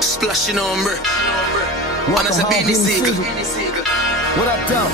Splashing umber. Welcome I'm as a beanie Beanie seagull. What up, though?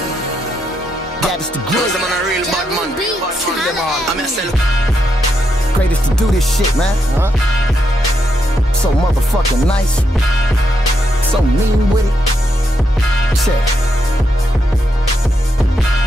That is the Cause I'm great, a real bad man. Kill them all. I'm myself. greatest to do this shit, man. Huh? So motherfucking nice. So mean with it. Check.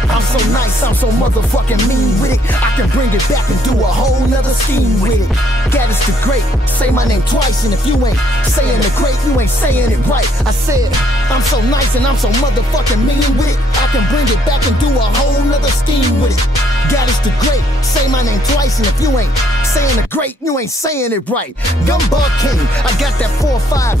I'm so nice, I'm so motherfucking mean with it. I can bring it back and do a whole nother scheme with it. Gaddis the great. Say my name twice, and if you ain't saying the great, you ain't saying it right. I said, I'm so nice and I'm so motherfucking mean with it. I can bring it back and do a whole nother scheme with it. Gaddis the great. Say my name twice, and if you ain't saying the great, you ain't saying it right. Gumball King, I got that 4-5,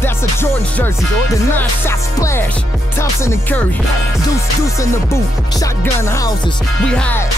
that's a Jordan's jersey. The nine shot splash, Thompson and Curry. Deuce, deuce in the boot, shotgun houses. We hide.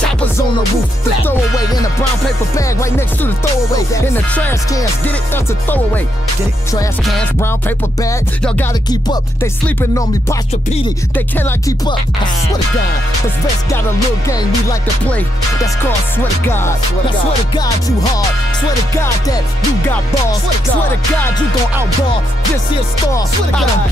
Choppers on the roof, the throwaway in a brown paper bag right next to the throwaway. In the trash cans, get it? That's a throwaway. Get it? Trash cans, brown paper bag. Y'all gotta keep up. They sleeping on me, Posturepedic. They cannot keep up. I swear to God, this vest got a little game we like to play. That's called swear to God. Now swear to God you hard. Swear to God that you got balls. Swear to God, you gon' outball this here star. I done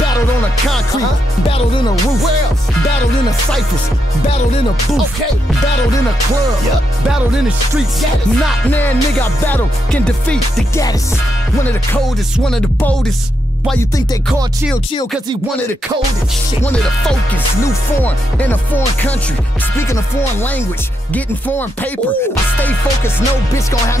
battled on the concrete, uh-huh. battled in a roof. Else? Battled in a cyphers, battled in a booth. Okay. Battled in a club, battled in the streets. Not nan nigga, I battle can defeat the Gaddis. One of the coldest, one of the boldest. Why you think they call chill chill? Cause he of the coldest. Shit. Of the focus, new foreign in a foreign country. Speaking a foreign language, getting foreign paper. I stay focused, no bitch gon' have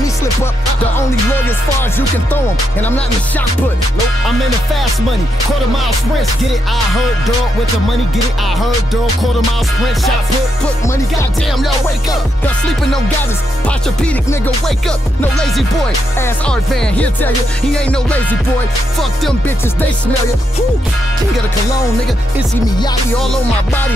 me slip up. The uh-uh. only lawyer as far as you can throw throw 'em, and I'm not in the shot put. Nope. I'm in the fast money, quarter mile sprints. Get it? I heard dog with the money. Get it? I heard dog quarter mile sprint. Shot put, put money. Goddamn, y'all wake up. Sleeping on Gaddis. Posturepedic nigga, wake up. No lazy boy. Ass Art Van, he'll tell you he ain't no lazy boy. Fuck them bitches, they smell you. Whew. King of the cologne, nigga. Issey Miyake all on my body.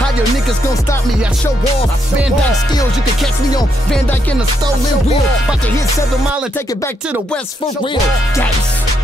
How your niggas gon' stop me? I show off. Van Dyke skills, you can catch me on Van Dyke in the stolen wheel. About to hit seven mile and take it back to the west for real. Dice.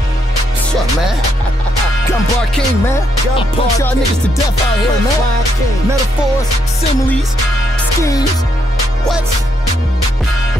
Shut man. Gunbar King, man. I punch y'all niggas to death out here, man. Metaphors, similes, schemes. What?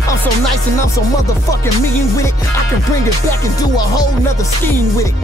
I'm so nice and I'm so motherfucking mean with it. I can bring it back and do a whole nother scheme with it.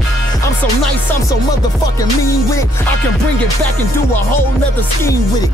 I'm so nice, I'm so motherfucking mean with it. I can bring it back and do a whole nother scheme with it.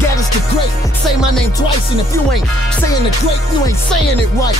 Gaddis the great. Say my name twice, and if you ain't saying the great, you ain't saying it right.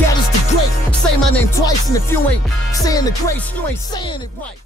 Gaddis the great. Say my name twice, and if you ain't saying the grace, you ain't saying it right.